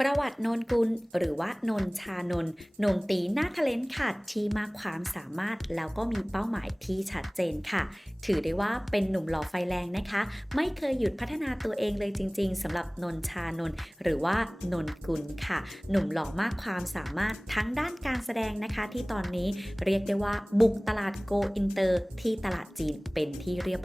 ประวัตินนกุล หรือว่านนชานนนุ่มตีหน้าทะเลนขาดที่มากความสามารถแล้วก็มีเป้าหมายที่ชัดเจนค่ะ ถือได้ว่าเป็นหนุ่มหล่อไฟแรงนะคะ ไม่เคยหยุดพัฒนาตัวเองเลยจริง ๆสำหรับนนชานนหรือว่านนกุลค่ะ หนุ่มหล่อมากความสามารถทั้งด้านการแสดงนะคะ ที่ตอนนี้เรียกได้ว่าบุกตลาดโกอินเตอร์ที่ตลาดจีนเป็นที่เรียบ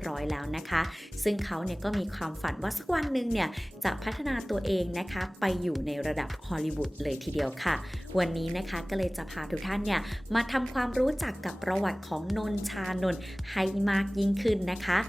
ร้อยแล้วนะคะ ซึ่งเขาเนี่ยก็มีความฝันว่าสักวันหนึ่งเนี่ยจะพัฒนาตัวเองนะคะไปอยู่ในระดับฮอลลีวูดเลยทีเดียวค่ะ วันนี้นะคะก็เลยจะพาทุกท่านเนี่ยมาทำความรู้จักกับประวัติของนนชานนท์ให้มากยิ่งขึ้นนะคะ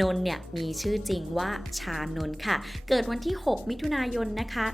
นนเนี่ยมีชื่อจริงว่าชานนค่ะ เกิดวันที่ 6 มิถุนายนนะคะ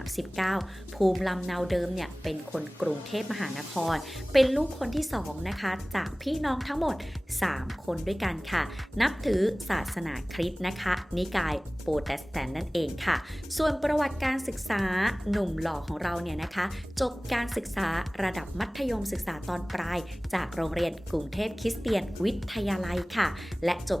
2539 ภูมิลำเนาเดิมเนี่ยเป็นคนกรุงเทพมหานคร เป็นลูกคนที่2นะคะจากพี่น้องทั้งหมด 3 คนด้วยกันค่ะ นับถือศาสนาคริสต์นะคะ นิกายโปรเตสแตนต์นั่นเองค่ะ ส่วนประวัติการศึกษาหนุ่มหล่อของเราเนี่ยนะคะ จบการศึกษาระดับมัธยมศึกษาตอนปลาย จากโรงเรียนกรุงเทพคริสเตียนวิทยาลัยค่ะ และจบ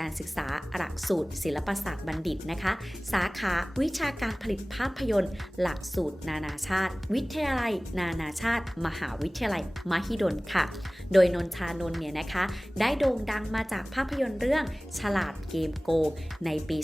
การศึกษาหลักสูตร ศิลปศาสตร์บัณฑิตนะคะ สาขาวิชาการผลิตภาพยนตร์ หลักสูตร นานาชาติ วิทยาลัย นานาชาติ มหาวิทยาลัย มหิดลค่ะ โดยนนชานนเนี่ยนะคะ ได้โด่งดังมาจากภาพยนตร์เรื่องฉลาดเกมโกงในปี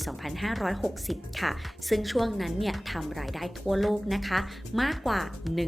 2560 ค่ะ ซึ่งช่วงนั้นเนี่ยทำรายได้ทั่วโลกนะคะ มากกว่า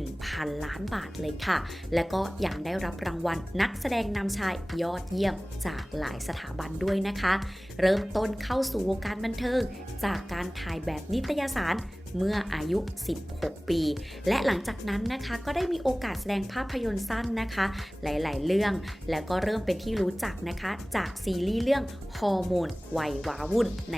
1,000 ล้านบาทเลยค่ะ และก็ยังได้รับรางวัลนักแสดงนำชายยอดเยี่ยมจากหลายสถาบันด้วยนะคะ เริ่มต้นเข้าสู่วงการบันเทิง จากการถ่ายแบบนิตยสารเมื่ออายุ 16 ปี และหลังจากนั้นนะคะก็ได้มีโอกาสแสดงภาพยนตร์สั้นนะคะ หลายๆ เรื่อง แล้วก็เริ่มเป็นที่รู้จักนะคะ จากซีรีส์เรื่องฮอร์โมนวัยวาวุ่นใน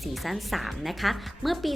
ซีซั่น 3 นะคะ เมื่อปี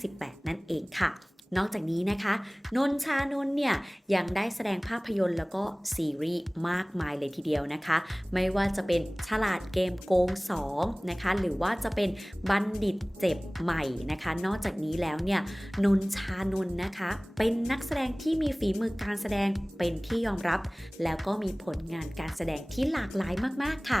2558 นั่นเองค่ะ นอกจากนี้นะคะ นนชานนเนี่ยยังได้แสดงภาพยนตร์แล้วก็ซีรีส์มากมายเลยทีเดียวนะคะ ไม่ว่าจะเป็นฉลาดเกมโกง2นะคะหรือว่าจะเป็นบัณฑิตเจ็บใหม่นะคะ นอกจากนี้แล้วเนี่ยนนชานนนะคะ เป็นนักแสดงที่มีฝีมือการแสดงเป็นที่ยอมรับ แล้วก็มีผลงานการแสดงที่หลากหลายมากๆค่ะ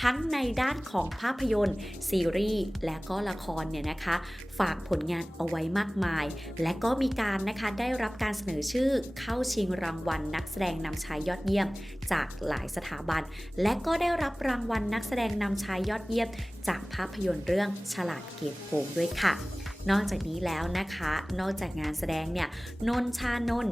ทั้งในด้านของภาพยนตร์ ซีรีส์และก็ละครเนี่ยนะคะ ฝากผลงานเอาไว้มากมาย และก็มีการนะคะได้รับการเสนอชื่อเข้าชิงรางวัลนักแสดงนำชายยอดเยี่ยม จากหลายสถาบัน และก็ได้รับรางวัลนักแสดงนำชายยอดเยี่ยม จากภาพยนตร์เรื่องฉลาดเก็บโกงด้วยค่ะ นอกจากนี้แล้วนะคะ นอกจากงานแสดงเนี่ยนนชานน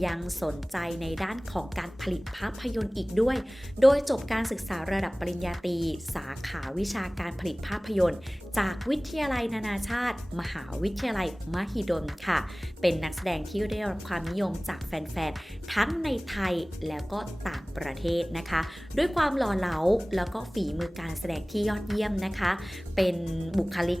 ยังสนใจในด้านของการผลิตภาพยนตร์อีกด้วย โดยจบการศึกษาระดับปริญญาตรีสาขาวิชาการผลิตภาพยนตร์ จากวิทยาลัยนานาชาติ มหาวิทยาลัยมหิดลค่ะ เป็นนักแสดงที่ได้รับความนิยมจากแฟนๆ ทั้งในไทยแล้วก็ต่าง ประเทศนะคะ ด้วยความหล่อเหลาแล้วก็ฝีมือการแสดงที่ยอดเยี่ยมนะคะ เป็นบุคลิก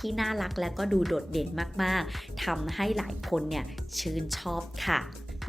ที่น่ารักและก็ดูโดดเด่นมากๆทำให้หลายคนเนี่ยชื่นชอบค่ะ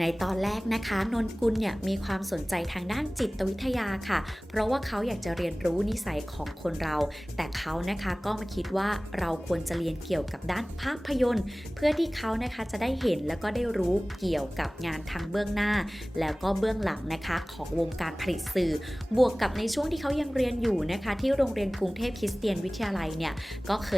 ในตอนแรกนะคะนนกุลเนี่ยมีความสนใจทางด้านจิตวิทยาค่ะ เพราะว่าเขาอยากจะเรียนรู้นิสัยของคนเรา แต่เขานะคะก็มาคิดว่าเราควรจะเรียนเกี่ยวกับด้านภาพยนตร์ เพื่อที่เขานะคะจะได้เห็นแล้วก็ได้รู้เกี่ยวกับงานทางเบื้องหน้า แล้วก็เบื้องหลังนะคะของวงการผลิตสื่อ บวกกับในช่วงที่เขายังเรียนอยู่นะคะ ที่โรงเรียนกรุงเทพคริสเตียนวิทยาลัยเนี่ยก็เค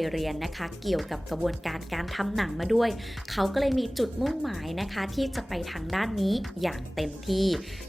ยเรียนนะคะเกี่ยวกับกระบวนการการทำหนังมาด้วย เขาก็เลยมีจุดมุ่งหมายนะคะที่จะไปทางางด้านนี้อย่างเต็มที่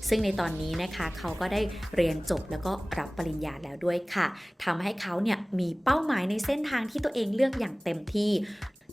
ซึ่งในตอนนี้นะคะเขาก็ได้เรียนจบแล้วก็รับปริญญาแล้วด้วยค่ะทำให้เขาเนี่ยมีเป้าหมายในเส้นทางที่ตัวเองเลือกอย่างเต็มที่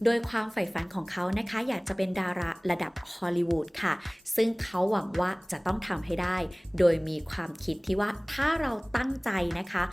โดยความใฝ่ฝันของเขานะคะ อยากจะเป็นดาราระดับฮอลลีวูดค่ะ ซึ่งเขาหวังว่าจะต้องทำให้ได้ โดยมีความคิดที่ว่าถ้าเราตั้งใจนะคะ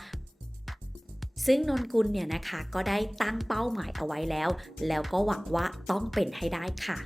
ซึ่งนนกุลเนี่ยนะคะก็ได้ตั้งเป้าหมายเอาไว้แล้ว แล้วก็หวังว่าต้องเป็นให้ได้ค่ะ